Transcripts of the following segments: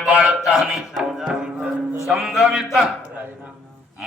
तिचे बाळगताने. समजाविता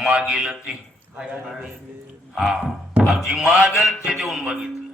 मागेल ते. हा. अगदी मागेल ते देऊन बघितलं.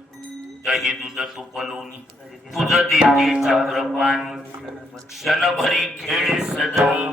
दही दुध तुपलोनी. तुझ देते चक्र पाणी क्षणभरी खेळे सदनी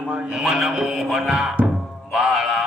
मन मोहना बाळा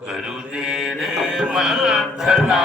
करू दे रे मंथना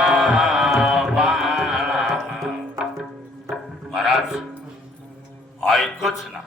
बाळा. महाराज ऐकच ना.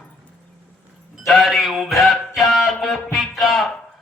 तरी उभ्या त्या गोपिका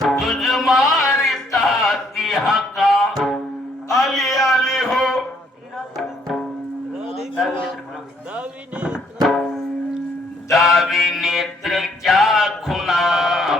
तुझ मारिता ती हाका. आली आली हो. दावी नेत्रच्या खुना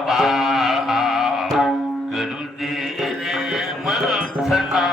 बाळा करू दे रे मंथना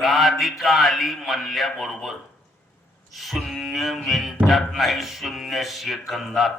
राधिका आली म्हणल्याबरोबर शून्य मिनिटात नाही शून्य सेकंदात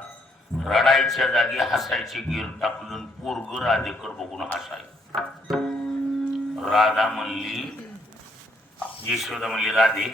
रडायच्या जागी हसायचे गिर टाकून पोरग राधेकर बघून हसाय. राधा म्हणली यशोदा म्हणली राधे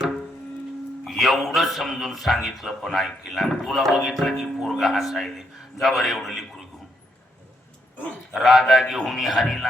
एवढं समजून सांगितलं पण ऐकलं आणि तुला बघितलं की पोरग हसायले. जा बरं एवढं लिकरू घेऊन. राधा घेऊन हरिला.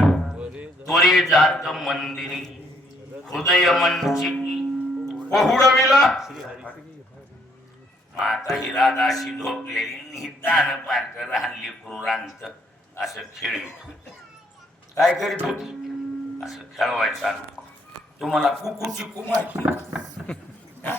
त्वरे जात मंदिरी. हृदय मंचिकी पहुडविला आता ही राधा अशी झोपलेली निदान पार्क राहली क्रूरांत. असं खेळीत काय करीत होती? असं खेळवायचं तुम्हाला कुकू चिकू माहिती का?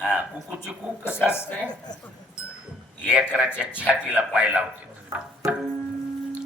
हा कुकू चिकू कसं असतंय लेकराच्या छातीला पाय लावते.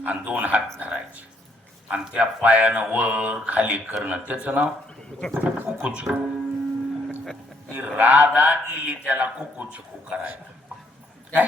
आणि दोन हात धरायचे. आणि त्या पायानं वर खाली करणं त्याचं नाव कुकू चिकू ती राधा गेली त्याला कुकू चुकू करायला. काय?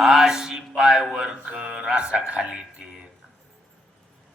अशी पाय वर कर असा खाली ते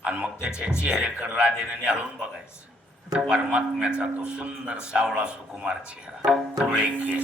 आणि मग त्याच्या चेहऱ्याकडे राधेने न्याळून बघायचं. परमात्म्याचा तो सुंदर सावळा सुकुमार चेहरा. कुरळे केस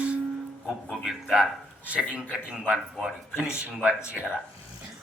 गुबगुबीत दात सेटिंग कटिंग बाद बॉडी फिनिशिंग बाद चेहरा.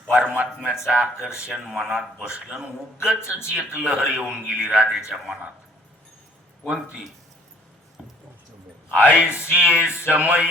परमात्म्याचं आकर्षण मनात बसलं उगच एक लहर येऊन गेली राधेच्या मनात. कोणती? ऐसी समय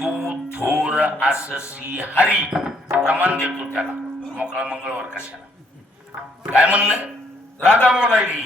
तू थोर अससी हरी प्रमाण देतो त्याला. मोकळा मंगळवार कशाला? काय म्हणलं? राधा बोलायली.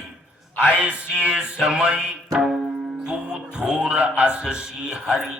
ऐसी समय तू थोर अससी हरी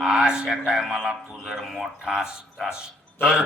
अशा टायमाला तू जर मोठा असतास तर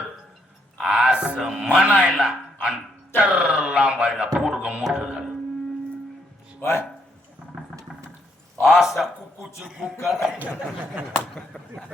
आस म्हणायला आणि तर लांबायला पोरग मोठ झालं. असा कुकूची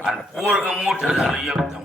आणि पोरग मोठं झालं एकदम.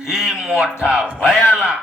ही मोठा भयाला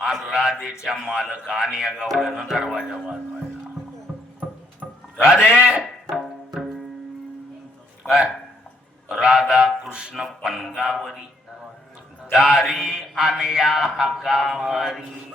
आणि राधेच्या मालक आणि या गावड्यानं दरवाजा वाजवायला राधे! काय? राधा कृष्ण पनगावरी दारी आणि या हकावरी.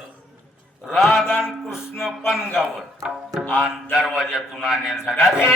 राधा कृष्ण पनगावर आणि दरवाजातून आणण्याचा राधे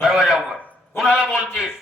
दरवाजा उघड कोणाला बोलतेस?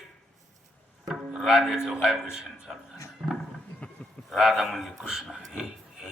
राधेच व्हायब्रेशन चालत राधा म्हणजे कृष्ण. हे हे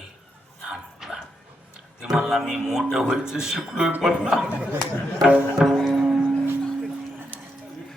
थांब ते म्हणला मी मोठं व्हायचं शिकलोय पण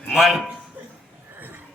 मन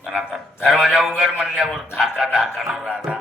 पण आता दरवाजा उघड म्हणल्यावर धाका धाकानं राधा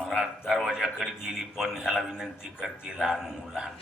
महाराज दरवाजाकडे गेली पण ह्याला विनंती करते लहान मुलान.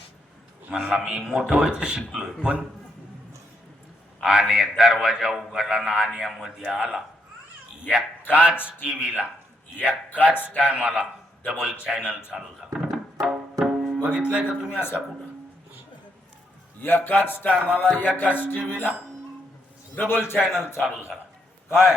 म्हणला मी मोठं व्हायचं शिकलोय पण. आणि दरवाजा उघडला ना आणि यामध्ये आला. एकाच टीव्हीला एकाच टायमाला डबल चॅनल चालू झाला. बघितलंय का तुम्ही असा कुठं? एकाच टायमाला एकाच टीव्हीला डबल चॅनल चालू झाला. काय?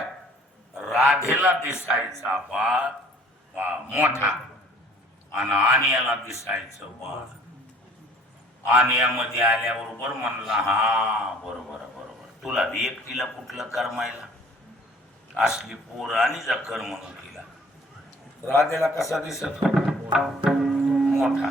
राधेला दिसायचा बाप बा मोठा. आणि आनियाला दिसायचं बाळ आनियामध्ये आल्याबरोबर म्हणला हा बरोबर बरोबर. तुला बी एकटीला कुठलं करमायला? असली पोर आणि जकर म्हणून तिला. राधेला कसा दिसत होता? मोठा.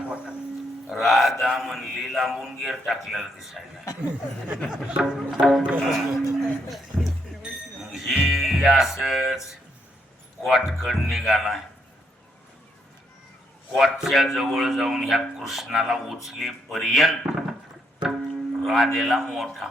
राधा म्हणली लांबून गेर टाकलेला दिसायला. ही असच कोटकड निघालाय. कोटच्या जवळ जाऊन ह्या कृष्णाला उचलेपर्यंत राधेला मोठा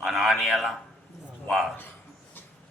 आणि आनियाला बाळ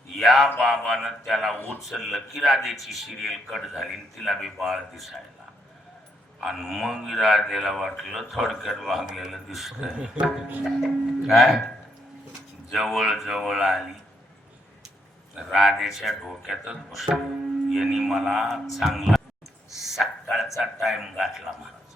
या बाबानं त्याला उचललं की राधेची सिरियल कट झाली आणि तिला बी बाळ दिसायला. आणि मग राधेला वाटलं थोडक्यात वागलेलं दिसतंय. काय? जवळ जवळ आली. राधेच्या डोक्यातच बसली. यांनी मला चांगला सकाळचा टाइम गाठला महाराज.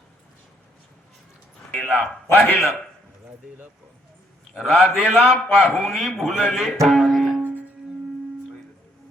पाहिलं. राधेला पाहुणी भुलले.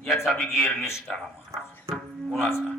याचा बी गेर निष्ठाला महाराज. कुणाचा?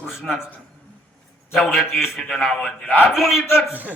कृष्णाचा. तेवढ्यात येशूचं नाव दिलं. अजून इथंच.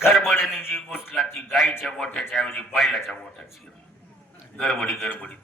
गडबडीने जी गोष्टला ती गाईच्या गोठ्याच्या ऐवजी बैलाच्या गोठ्याची. गडबडी गडबडी.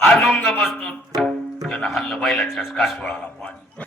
अजून बसतो. त्यानं हल्ल बैलाच्याच कासवळाला पाणी.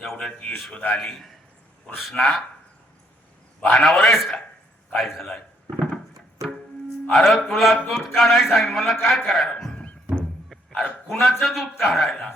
तेवढ्यात यशोद आली. कृष्णा भानावर आहेस का? काय झालंय? अरे तुला दूध काढायला सांगितलं मला काय करायला अरे कुणाचं दूध काढायला?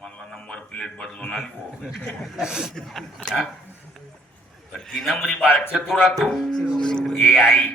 मला नंबर प्लेट बदलून आली हो? तर ती नंबरी बाळ चतुरा तू हे आई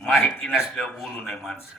माहिती नसल्यावर बोलू नये माणसं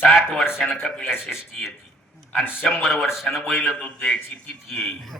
साठ वर्षानं कपिला षष्टी येते. आणि शंभर वर्षानं बैल दूध द्यायची तिथी येईल.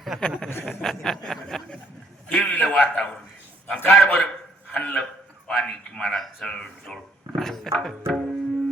टीव्हीला वातावरण. आणि बर. हाणलं पाणी किमान मला चढ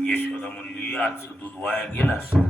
यशोदा म्हणली आजचं दूध वाया गेलं असं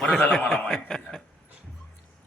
बरं झालं मला माहिती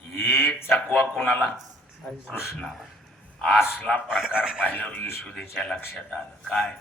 हे चकवा कोणाला? कृष्णाला. असला प्रकार पाहिल्यावर यशोदेच्या लक्षात आलं. काय?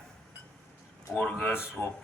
पोरग सोप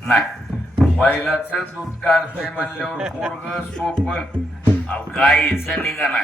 नाही. बैलाच दूध काढतंय म्हणल्यावर पोरग सोप. अहो गाईचं निघा ना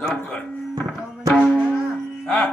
लवकर. हा?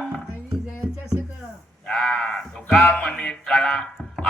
तो का म्हणे? कळा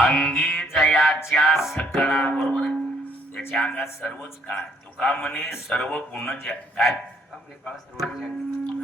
अंगी जयाच्या सकळा बरोबर आहे. त्याच्या अंगात सर्वच काय? तुका म्हणे? सर्व गुण ज्या काय?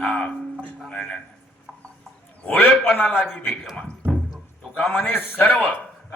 हा. नाही, जी नाही. तुका म्हणे? सर्व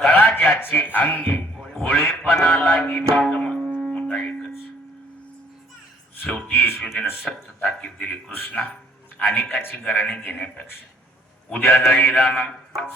कळा ज्याचे अंगी. भोळेपणा लागी मुद्दा एकच. शेवटी यशोदेनं सक्त ताकीद दिली कृष्णा अनेकाची गराणे घेण्यापेक्षा. उद्या जाई राणा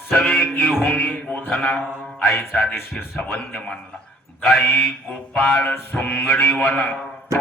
सवे घेऊन बोधना. आईचा आदेशीर संबंध मानला. गाई गोपाळ सोंगडी वना.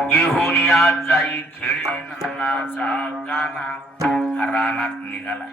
घेऊन आज जाई खेळे नंदाचा काना. हा रानात निघालाय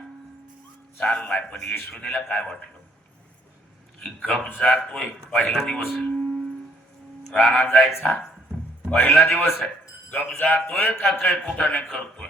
चाललाय पण यशोदेला काय वाटलं? गप जातोय पहिला दिवस. आहे जायचा. पहिला दिवस आहे. गप जातोय का काय कुठं करतोय.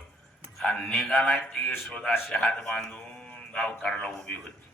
हा निघालाय ती यशोदा हात बांधून गावकारला उभी होती.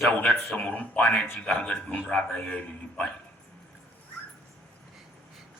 तेवढ्यात समोरून पाण्याची घागर घेऊन राधा यायलेली पाहिली.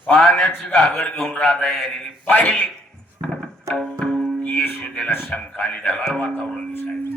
पाण्याची घागर घेऊन राधा यायलेली पाहिली. की यशोदेला शंका आली ढगाळ वातावरण दिसायला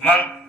मग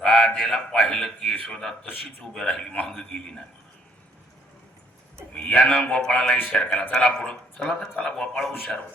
राधेला पाहिलं की यशोदा तशीच उभी राहिली माग गेली नाही. यानं गोपाळाला इशारा केला चला पुढं चला तर चला गोपाळ हुशार हो.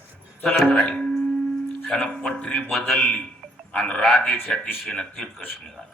चलत राहील. त्यानं पटरी बदलली आणि राधेच्या दिशेनं तिरकस निघाला.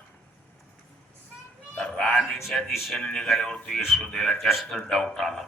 तर राधेच्या दिशेने निघाल्यावर तो यशोदेला जास्त डाऊट आला.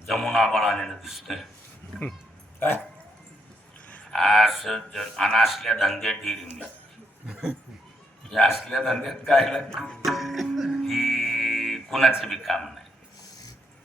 जमुना बाळ आलेलं दिसतंय. काय? असं असल्या धंद्यात डिरिंग या असल्या धंद्यात काय ही कुणाचं बी काम नाही.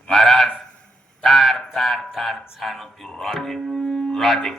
महाराज तार तार तार छान राधे राधे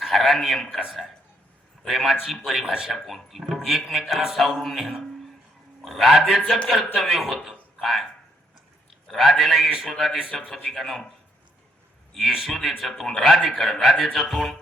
खरा नियम कसा आहे? प्रेमाची परिभाषा कोणती? एकमेकाला सावरून नेणं. राधेचं कर्तव्य होतं. काय? राधेला यशोदा दिसत होती का नव्हती? यशोदेचं तोंड राधेकडे राधेचं तोंड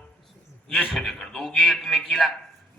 यशोदेकडे. दोघी एकमेकीला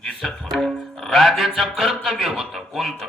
दिसत होते. राधेचं कर्तव्य होत. कोणतं?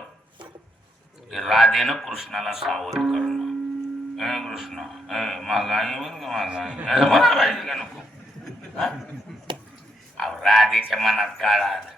राधेनं कृष्णाला सावध करणं. कृष्ण. ए मागाई मागाई मला पाहिजे का नको? अहो, राधेच्या मनात काळ आला.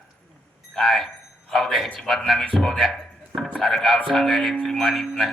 काय? खाऊ द्या ह्याची बदनामीच होऊ द्या. सारं गाव सांगायला तरी मानित नाही.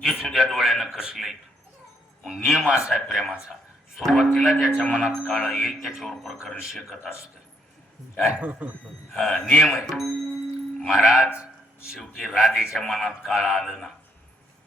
दिसू द्या डोळ्यानं कसले नियम असा आहे प्रेमाचा. सुरुवातीला ज्याच्या मनात काळ येईल त्याच्यावर प्रकरण शेकत असते. हा नियम आहे. महाराज शेवटी राधेच्या मनात काळ आलं ना.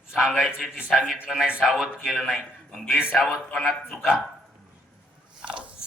सांगायचे ती सांगितलं नाही सावध केलं नाही. पण बेसावधपणात चुका.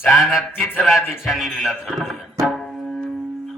जाणं तीच राधेच्या निरीला धरलं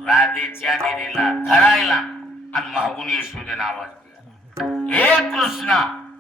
राधेच्या निरीला धरायला आणि मागून यशोदेनं आवाज दिला. हे कृष्णा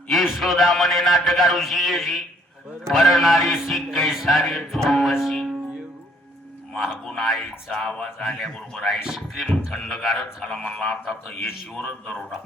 यशोदा म्हणे नाटका ऋषी येशी. परणारीशी कैसारी झोमसी मागून आईचा आवाज आल्याबरोबर आईस्क्रीम थंडगारच झाला. म्हणला आता तर येशीवरच दरोडा.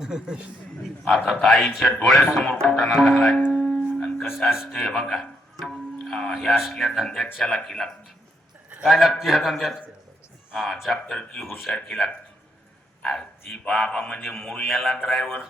आता तर आईच्या डोळ्यासमोर फुटाणा झालाय आणि कसं असते बघा हे असल्या धंद्यात चलाकी लागते. काय लागते ह्या धंद्यात? हा चॅप्टर की हुशारकी लागते. अरे ती बाबा म्हणजे मूल्याला ड्रायव्हर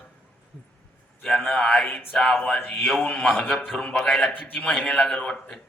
त्यानं आईचा आवाज येऊन महाग फिरून बघायला किती महिने लागेल वाटते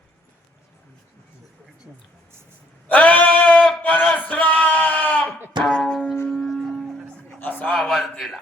परशुराम! असा आवाज दिला.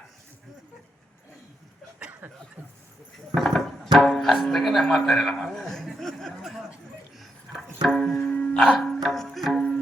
हसत का नाही म्हाताऱ्याला म्हाताऱ्या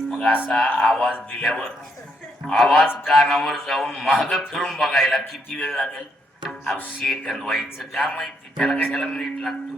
मग असा आवाज दिल्यावर आवाज कानावर जाऊन महाग फिरून बघायला किती वेळ लागेल? अहो सेकंद व्हायचं का माहिती? त्याला कशाला मिनिट लागतो?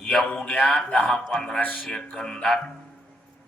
एवढ्या दहा पंधरा सेकंदात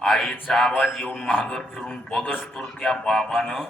आईचा आवाज येऊन महाग फिरून बघस तर त्या बाबानं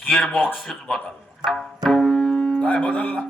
गिअर बॉक्सच बदलला. काय बदलला?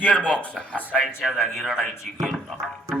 गिअर बॉक्स हसायच्या जागी रडायची गिअर टाकली.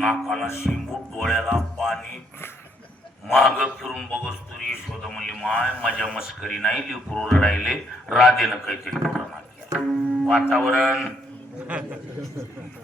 नाकाला शिंबूट डोळ्याला पाणी. माग फिरून बघस तरी यशोद म्हणली माय माझ्या मस्करी नाही लिकरू रडायले. राधेनं काहीतरी केला. वातावरण.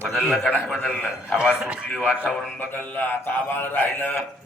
बदललं का नाही बदललं? हवा सुटली वातावरण बदललं. आता आभाळ राहिलं?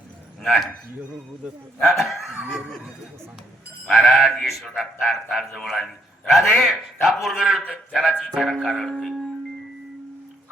महाराज यशोदा तार तार जवळ आली. राधे कापूर रडतोय त्यालाच विचारा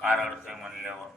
का रडतोय म्हणल्यावर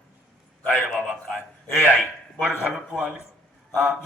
काय रे बाबा काय? ए आई बर झालं तू आली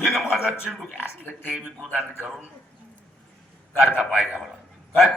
हिन माझा चिडू. असलं ते बी गोदान करून? काढता पाय घ्यावा काय?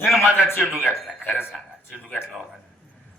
हिनं माझा चेंडू घेतला. खरं सांगा चेंडू घेतला होता.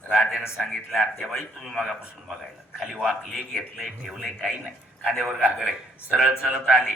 राधेनं सांगितलं आत्याबाई तुम्ही मागापासून बघायला. खाली वाकले घेतलंय ठेवलंय काही नाही. खांद्यावर घागरे सरळ चलत आली.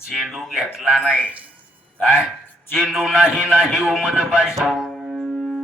चेंडू घेतला नाही. काय? चेंडू नाही नाही उमद पाशी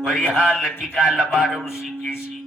बरी हा लटिका लबाड ऋषी केशी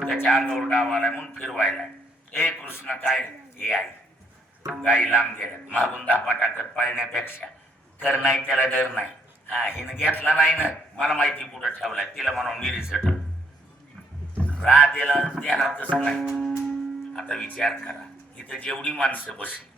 त्याच्या अंगावर डावाला म्हणून फिरवायला ए कृष्ण काय? हे आहे गाई लांब गेल्यात मागून धापा टाकत पाळण्यापेक्षा. कर नाही त्याला डर नाही. हा हिनं घेतला नाही ना. मला माहिती कुठं ठेवलाय. तिला म्हणून निरीसट राधेला तसं नाही. आता विचार करा इथं जेवढी माणसं बसली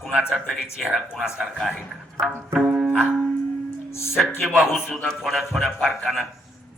कुणाचा तरी चेहरा कुणासारखा आहे का सख्य बाहू सुद्धा थोड्या थोड्या फरकानं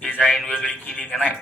डिझाईन वेगळी केली का नाही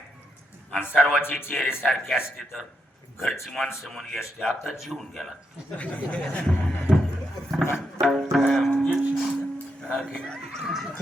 आणि सर्वाचे चेहरे सारखे असते तर घरची माणसं म्हणली असते आता जीवन गेला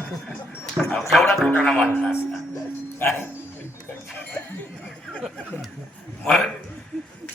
केवढा कुठं वाटला असता काय? मग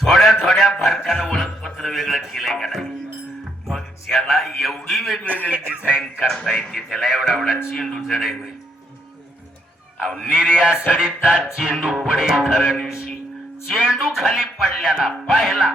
थोड्या थोड्या फरकानं ओळखपत्र वेगळं केलंय का नाही? मग ज्याला एवढी वेगवेगळी डिझाईन करता येते त्याला एवढा एवढा चेंडू जडे होईल. अहो, निर्या सडिता चेंडू पडे धरणीशी चेंडू खाली पडल्याला पाहिला.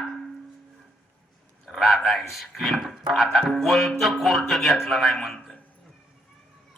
राधा आईस्क्रीम आता कोणतं कोर्ट घेतला नाही म्हणत.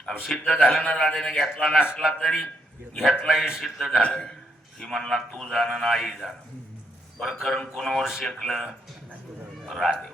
अव सिद्ध झालं ना राधेने घेतला नसला तरी घेतला हे सिद्ध झालं. ती म्हणला तू जाण ना आई प्रकरण कोणावर शेकलं? राधेव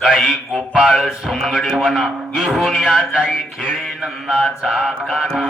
गाई गोपाळ सोंगडे वना घेऊन या जाई खेळे नंदाचा काना.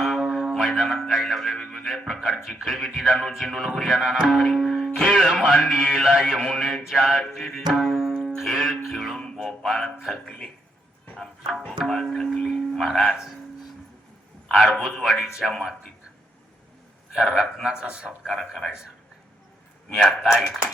मैदानात गाई लावल्या वेगवेगळ्या प्रकारची खेळविटी दांडू चेंडू लगुरी या खेळ मांडीला यमुनेच्या तिरी. खेळ खेळून गोपाळ थकले. आमचे गोपाळ थकले. महाराज आरबोजवाडीच्या मातीत त्या रत्नाचा सत्कार करायचा. मी आता ऐकले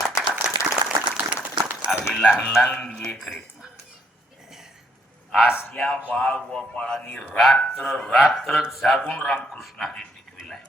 अगदी लहान लहान लेख रे असल्या बाळ गोपाळांनी रात्र रात्र जागून रामकृष्ण हरी टिकविलाय.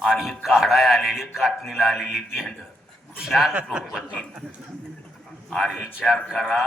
आणि काढाय आलेली कातणीला आलेली देंड शांत झोपती आणि विचार करा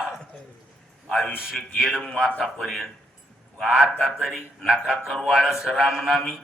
आयुष्य गेलं मातापर्यंत आता तरी नका करू आळस रामनामी.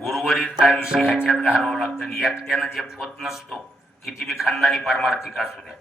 उर्वरित आयुष्य ह्याच्यात घालावं लागतं. आणि एकट्यानं जे होत नसतो किती बी खानदानी पारमार्थिक असू द्या.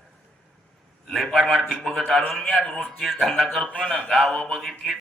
लय पारमार्थिक बघत आलो मी आज रोज तेच धंदा करतोय ना. गावं बघितली